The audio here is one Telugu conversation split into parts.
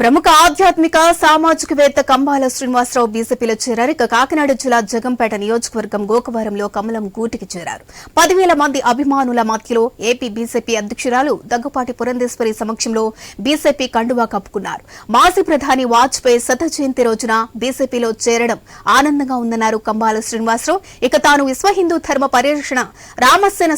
ప్రముఖ ఆధ్యాత్మిక సామాజికవేత్త కంబాల శ్రీనివాసరావు బీజేపీలో చేరారు. ఇక కాకినాడ జిల్లా జగంపేట నియోజకవర్గం గోకవరంలో కమలం గూటికి చేరారు. పదివేల మంది అభిమానుల మధ్యలో ఏపీ బీజేపీ అధ్యక్షురాలు దగ్గుపాటి పురంధేశ్వరి సమక్షంలో బీజేపీ కండువా కప్పుకున్నారు. మాజీ ప్రధాని వాజ్పేయి శత జయంతి రోజున బీజేపీలో చేరడం ఆనందంగా ఉందన్నారు కంబాల శ్రీనివాసరావు. ఇక తాను విశ్వ హిందూ ధర్మ పరిరక్షణ రామసేన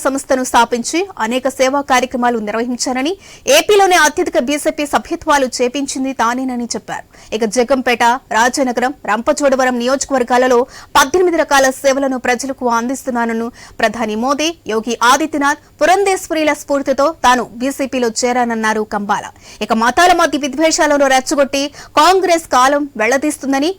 సంస్థను స్థాపించి అనేక సేవా కార్యక్రమాలు నిర్వహించారని ఏపీలోనే అత్యధిక బీజేపీ సభ్యత్వాలు చేపించింది తానేనని చెప్పారు. ఇక జగంపేట రాజనగరం రంపచోడవరం నియోజకవర్గాలలో పద్దెనిమిది రకాల సేవలను ప్రజలకు అందిస్తున్నానని ప్రధాని మోదీ యోగి ఆదిత్యనాథ్ పురంధేశ్వరీల స్ఫూర్తితో తాను బీసీపీలో చేరానన్నారు కంబాల. ఇక మతాల మధ్య విద్వేషాలను రెచ్చగొట్టి కాంగ్రెస్ కాలం వెళ్ళదీస్తుందని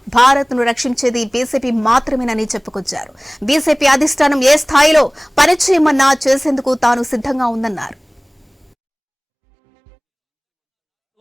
భారత్ను రక్షించేది బీసీపీ మాత్రమేనని చెప్పుకొచ్చారు. బీసీపీ అధిష్టానం ఏ స్థాయిలో పనిచేయమన్నా చేసేందుకు తాను సిద్ధంగా ఉందన్నారు.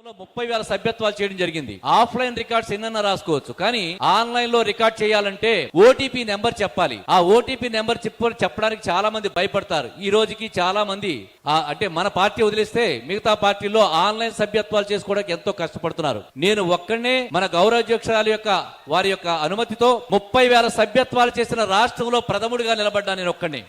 ముప్పై వేల సభ్యత్వాలు చేయడం జరిగింది. ఆఫ్లైన్ రికార్డ్స్ ఎన్నన్నా రాసుకోవచ్చు. కానీ ఆన్లైన్లో రికార్డ్ చేయాలంటే ఓటీపీ నెంబర్ చెప్పాలి. ఆ ఓటీపీ నెంబర్ చెప్పడానికి చాలా మంది భయపడతారు. ఈ రోజుకి చాలా మంది అంటే మన పార్టీ వదిలేస్తే మిగతా పార్టీలో ఆన్లైన్ సభ్యత్వాలు చేసుకోవడానికి ఎంతో కష్టపడుతున్నారు. నేను ఒక్కడనే మన గౌరవాధ్యక్షురాల యొక్క వారి యొక్క అనుమతితో ముప్పై వేల సభ్యత్వాలు చేసిన రాష్ట్రంలో ప్రథముడిగా నిలబడ్డా నేను ఒక్కడిని.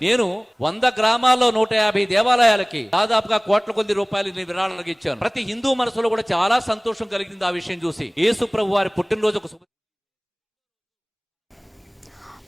నేను వంద గ్రామాల్లో నూట యాభై దేవాలయాలకి దాదాపుగా కోట్ల కొద్ది రూపాయలు విరాళాలకు ఇచ్చాను. ప్రతి హిందూ మనసులో కూడా చాలా సంతోషం కలిగింది ఆ విషయం చూసి. యేసు ప్రభు వారి పుట్టినరోజు ఒక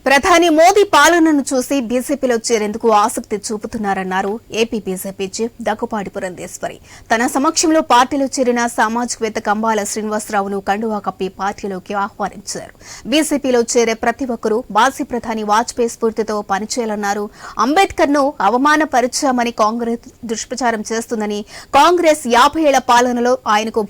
ప్రధాని మోదీ పాలనను చూసి బీజేపీలో చేరేందుకు ఆసక్తి చూపుతున్నారన్నారు AP BJP chief Daggubati Purandeswari. తన సమక్షంలో పార్టీలో చేరిన సామాజికవేత్త కంబాల శ్రీనివాసరావును కండువా కప్పి పార్టీలోకి ఆహ్వానించారు. బీజేపీలో చేరే ప్రతి ఒక్కరూ మాజీ ప్రధాని వాజ్పేయి స్ఫూర్తితో పనిచేయాలన్నారు. అంబేద్కర్ను అవమానపరిచామని కాంగ్రెస్ దుష్ప్రచారం చేస్తుందని కాంగ్రెస్ యాభై ఏళ్ళ పాలనలో ఆయనకు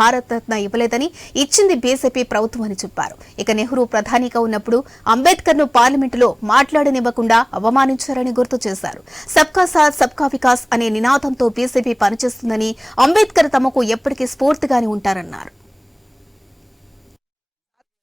భారత రత్న ఇవ్వలేదని ఇచ్చింది బీజేపీ ప్రభుత్వం అని చెప్పారు. ఇక నెహ్రూ ప్రధానిగా ఉన్నప్పుడు అంబేద్కర్ను పార్లమెంటులో మాట్లాడనివ్వకుండా అవమానించారని గుర్తు చేశారు. సబ్కా సాత్ సబ్కా వికాస్ అనే నినాదంతో బీజేపీ పనిచేస్తుందని అంబేద్కర్ తమకు ఎప్పటికీ స్ఫూర్తిగానే ఉంటారన్నారు.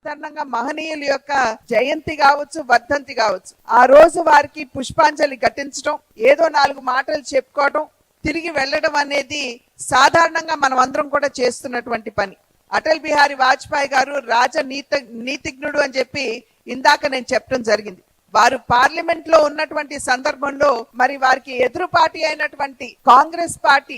సాధారణంగా మహనీయుల యొక్క జయంతి కావచ్చు వర్ధంతి కావచ్చు ఆ రోజు వారికి పుష్పాంజలి ఘటించడం ఏదో నాలుగు మాటలు చెప్పుకోవడం తిరిగి వెళ్ళడం అనేది సాధారణంగా మనం అందరం కూడా చేస్తున్నటువంటి పని. అటల్ బిహారీ వాజ్పేయి గారు రాజ నీత నీతిజ్ఞుడు అని చెప్పి ఇందాక నేను చెప్పడం జరిగింది. వారు పార్లమెంట్లో ఉన్నటువంటి సందర్భంలో మరి వారికి ఎదురు పార్టీ అయినటువంటి కాంగ్రెస్ పార్టీ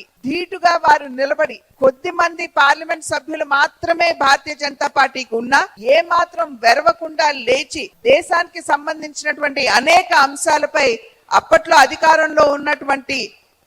ధీటుగా వారు నిలబడి కొద్ది మంది పార్లమెంట్ సభ్యులు మాత్రమే భారతీయ జనతా పార్టీకి ఉన్నా ఏ మాత్రం వెరవకుండా లేచి దేశానికి సంబంధించినటువంటి అనేక అంశాలపై అప్పట్లో అధికారంలో ఉన్నటువంటి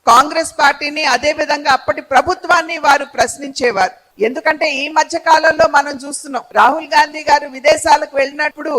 కాంగ్రెస్ పార్టీని అదే విధంగా అప్పటి ప్రభుత్వాన్ని వారు ప్రశ్నించేవారు. ఎందుకంటే ఈ మధ్య కాలంలో మనం చూస్తున్నాం రాహుల్ గాంధీ గారు విదేశాలకు వెళ్ళినప్పుడు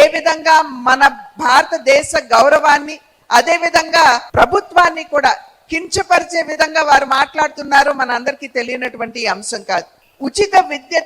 ఏ విధంగా మన భారతదేశ గౌరవాన్ని అదే విధంగా ప్రభుత్వాన్ని కూడా కించపరిచే విధంగా వారు మాట్లాడుతున్నారో మన అందరికీ తెలియనటువంటి అంశం కాదు. ఉచిత విద్య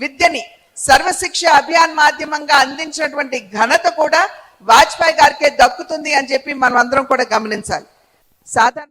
విద్యని సర్వశిక్ష అభియాన్ మాధ్యమంగా అందించినటువంటి ఘనత కూడా వాజ్పేయి గారికే దక్కుతుంది అని చెప్పి మనం అందరం కూడా గమనించాలి. సాధారణ